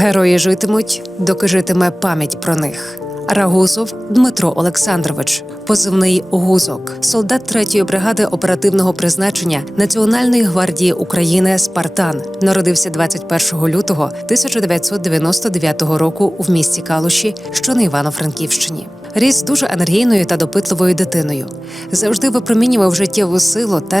Герої житимуть, доки житиме пам'ять про них. Рагузов Дмитро Олександрович, позивний Гузок, солдат 3-ї бригади оперативного призначення Національної гвардії України Спартан, народився 21 лютого 1999 року в місті Калуші, що на Івано-Франківщині. Ріс дуже енергійною та допитливою дитиною. Завжди випромінював життєву силу та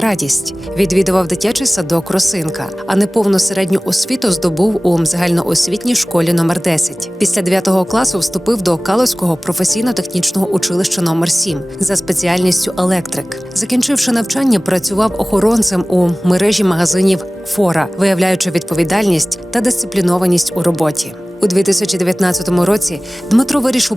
радість. Відвідував дитячий садок Росинка, а неповну середню освіту здобув у загальноосвітній школі номер 10. Після 9 класу вступив до Калузького професійно-технічного училища номер 7 за спеціальністю електрик. Закінчивши навчання, працював охоронцем у мережі магазинів Фора, виявляючи відповідальність та дисциплінованість у роботі. У 2019 році Дмитро вирішив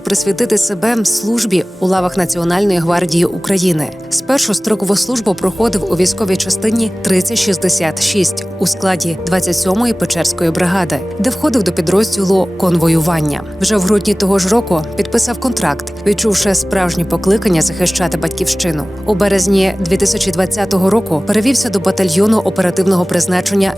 присвятити себе службі у лавах Національної гвардії України. Спершу строкову службу проходив у військовій частині 3066 у складі 27-ї Печерської бригади, де входив до підрозділу конвоювання. Вже в грудні того ж року підписав контракт, відчувши справжнє покликання захищати батьківщину. У березні 2020 року перевівся до батальйону оперативного призначення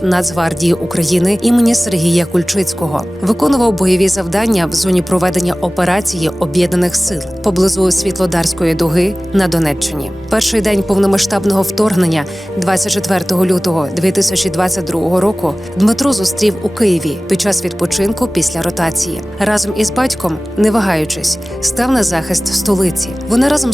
Нацгвардії України імені Сергія Кульчицького. Виконував бойові завдання в зоні проведення операції об'єднаних сил поблизу Світлодарської дуги на Донеччині. Перший день повномасштабного вторгнення, 24 лютого 2022 року, Дмитро зустрів у Києві під час відпочинку після ротації. Разом із батьком, не вагаючись, став на захист столиці. Вони разом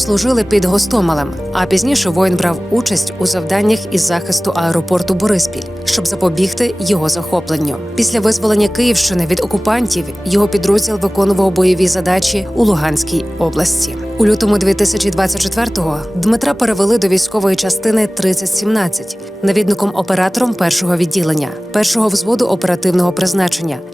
служили під Гостомелем, а пізніше воїн брав участь у завданнях із захисту аеропорту Бориспіль, щоб запобігти його захопленню. Після визволення Київщини від окупантів його підрозділ виконував бойові задачі у Луганській області. У лютому 2024-го Дмитра перевели до військової частини 3017 навідником оператором першого відділення, першого взводу оперативного призначення,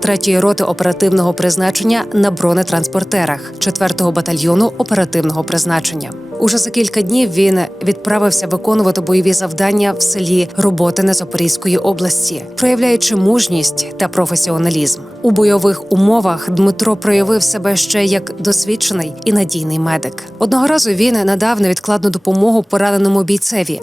третьої роти оперативного призначення на бронетранспортерах, 4-го батальйону оперативного призначення. Уже за кілька днів він відправився виконувати бойові завдання в селі Роботине Запорізької області, проявляючи мужність та професіоналізм. У бойових умовах Дмитро проявив себе ще як досвідчений і надійний медик. Одного разу він надав невідкладну допомогу пораненому бійцеві,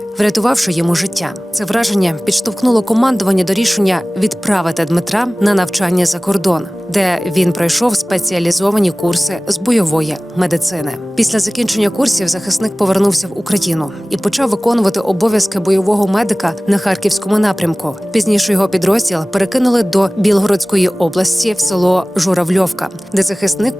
врятувавши йому життя. Це враження підштовхнуло командування до рішення відправити Дмитра на навчання за кордон, де він пройшов спеціалізовані курси з бойової медицини. Після закінчення курсів захисник повернувся в Україну і почав виконувати обов'язки бойового медика на харківському напрямку. Пізніше його підрозділ перекинули до Білгородської області в село Журавльовка, де захисник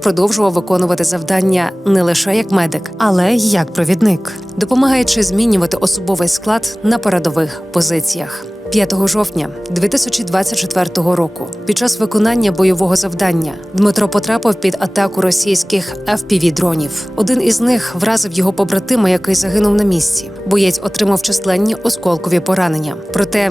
продовжував виконувати завдання не лише як медик, але й як провідник, допомагаючи змінювати особовий склад на передових позиціях. 5 жовтня 2024 року, під час виконання бойового завдання, Дмитро потрапив під атаку російських fpv дронів. Один із них вразив його побратима, який загинув на місці. Боєць отримав численні осколкові поранення. Проте,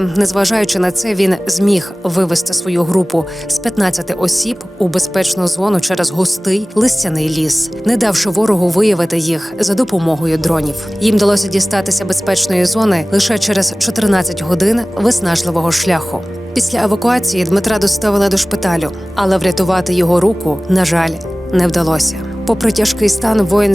незважаючи на це, він зміг вивести свою групу з 15 осіб у безпечну зону через густий листяний ліс, не давши ворогу виявити їх за допомогою дронів. Їм вдалося дістатися безпечної зони лише через 14 годин виснажливого шляху. Після евакуації Дмитра доставили до шпиталю, але врятувати його руку, на жаль, не вдалося. Попри тяжкий стан, воїн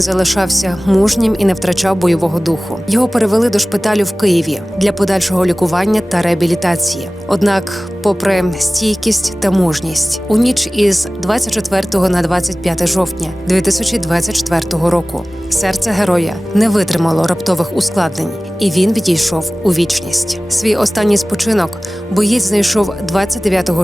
залишався мужнім і не втрачав бойового духу. Його перевели до шпиталю в Києві для подальшого лікування та реабілітації. Однак, попри стійкість та мужність, у ніч із 24 на 25 жовтня 2024 року серце героя не витримало раптових ускладнень, і він відійшов у вічність. Свій останній спочинок боєць знайшов 29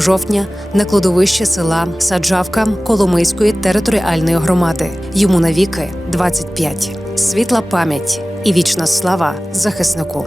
жовтня на кладовищі села Саджавка Коломийської територіальної громади. Йому навіки 25. Світла пам'ять і вічна слава захиснику.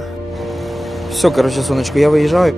Все, коротше, сонечко, я виїжджаю.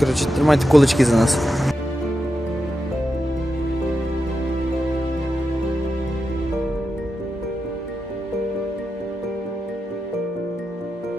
Коротше, тримайте кулички за нас.